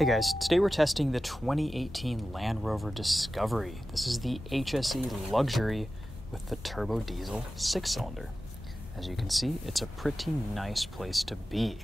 Hey guys, today we're testing the 2018 Land Rover Discovery. This is the HSE Luxury with the turbo diesel six cylinder. As you can see, it's a pretty nice place to be.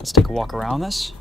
Let's take a walk around this.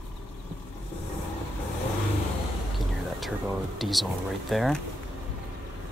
You can hear that turbo diesel right there.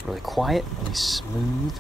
Really quiet, really smooth.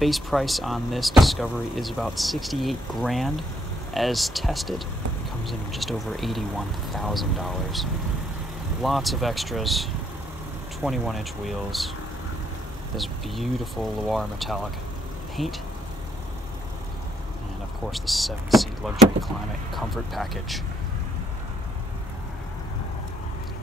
Base price on this Discovery is about 68 grand as tested, comes in just over $81,000. Lots of extras, 21 inch wheels, this beautiful Loire metallic paint, and of course the 7 seat luxury climate comfort package.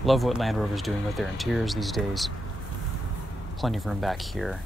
Love what Land Rover is doing with their interiors these days. Plenty of room back here.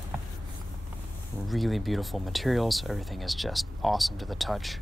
Really beautiful materials. Everything is just awesome to the touch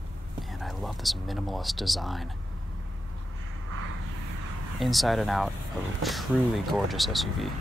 love this minimalist design. Inside and out, a truly gorgeous SUV.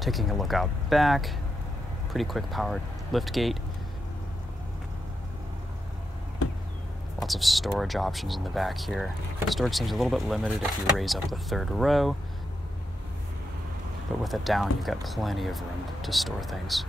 Taking a look out back, pretty quick powered lift gate. Lots of storage options in the back here. Storage seems a little bit limited if you raise up the third row, but with it down, you've got plenty of room to store things.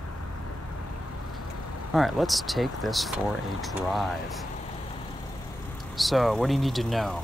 All right, let's take this for a drive. So, what do you need to know?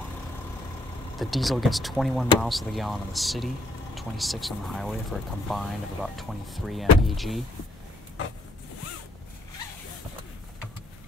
The diesel gets 21 miles to the gallon in the city, 26 on the highway for a combined of about 23 mpg.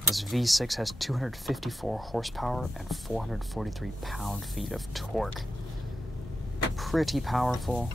This V6 has 254 horsepower and 443 pound-feet of torque. Pretty powerful,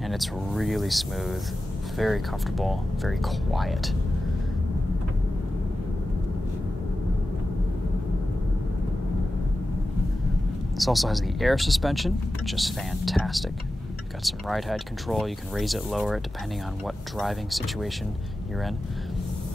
and it's really smooth very comfortable, very quiet. This also has the air suspension, which is fantastic. Got some ride height control, you can raise it, lower it, depending on what driving situation you're in.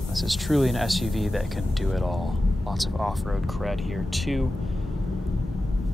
This is truly an SUV that can do it all. Lots of off-road cred here too,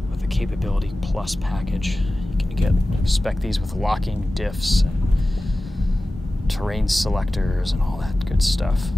with the Capability Plus package. You can get spec these with locking diffs and terrain selectors and all that good stuff.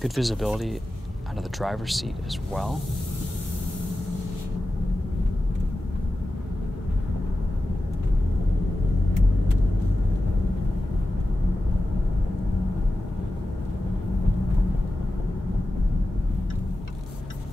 Good visibility out of the driver's seat as well.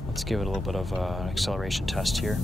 Let's give it a little bit of uh, an acceleration test here.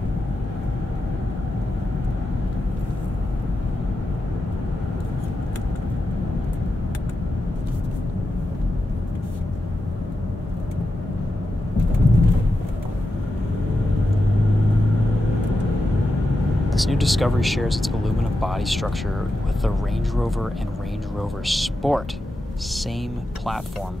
This new Discovery shares its aluminum body structure with the Range Rover and Range Rover Sport, same platform,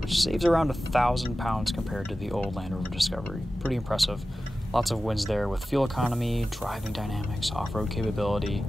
which saves around a thousand pounds compared to the old Land Rover Discovery. Pretty impressive. Lots of wins there with fuel economy, driving dynamics, off-road capability.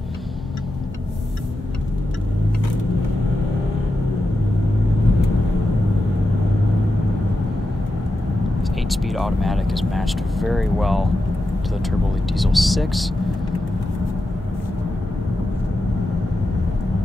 This 8-speed automatic is matched very well to the Turbo Diesel 6.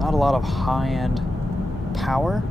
Not a lot of high-end power,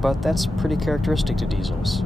but that's pretty characteristic to diesels.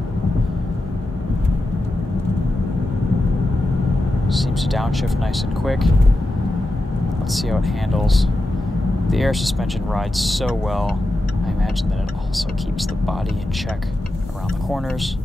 Seems to downshift nice and quick. Let's see how it handles. The air suspension rides so well. I imagine that it also keeps the body in check around the corners.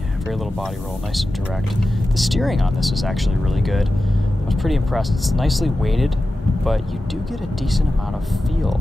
Yeah, very little body roll, nice and direct. The steering on this is actually really good. I was pretty impressed. It's nicely weighted, but you do get a decent amount of feel.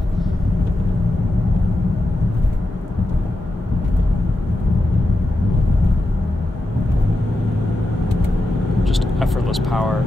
Just effortless power.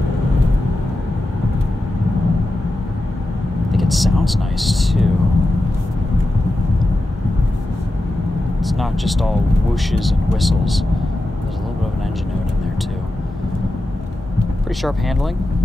I think it sounds nice too. It's not just all whooshes and whistles. There's a little bit of an engine note in there too. Pretty sharp handling.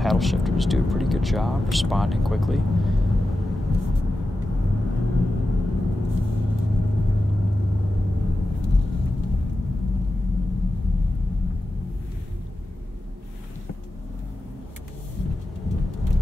Paddle shifters do a pretty good job responding quickly.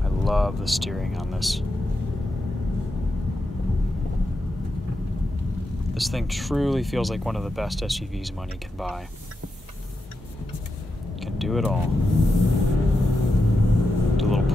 I love the steering on this. This thing truly feels like one of the best SUVs money can buy. Can do it all.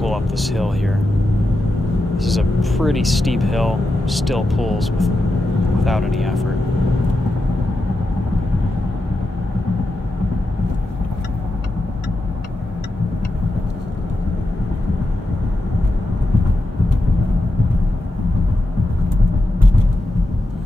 Pull up this hill here. This is a pretty steep hill, still pulls with, without any effort.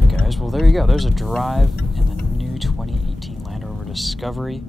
guys, well there you go. There's a drive in the new 2018 Land Rover Discovery.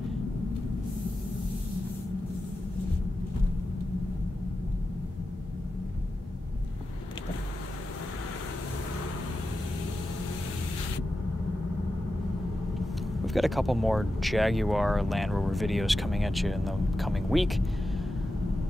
Got a couple more Jaguar Land Rover videos coming at you in the coming week.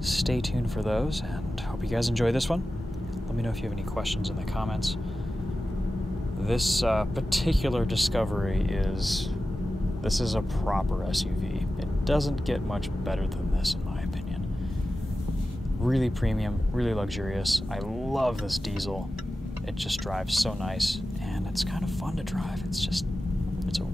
Stay tuned for those, and hope you guys enjoy this one. Let me know if you have any questions in the comments. This uh, particular Discovery is this is a proper SUV. It doesn't get much better than this, in my opinion. Really premium, really luxurious. I love this diesel. It just drives so nice, and it's kind of fun to drive. It's just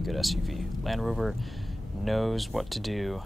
really good SUV. Land Rover knows what to do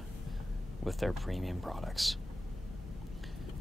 with their premium products.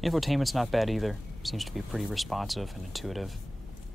Infotainment's not bad either. Seems to be pretty responsive and intuitive.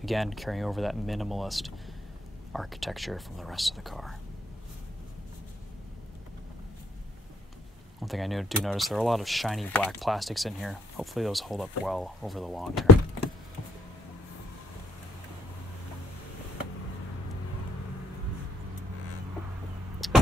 Again, carrying over that minimalist architecture from the rest of the car. One thing I do notice, there are a lot of shiny black plastics in here. Hopefully those hold up well over the long term.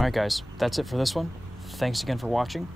Alright guys, that's it for this one. Thanks again for watching.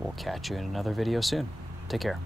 We'll catch you in another video soon. Take care.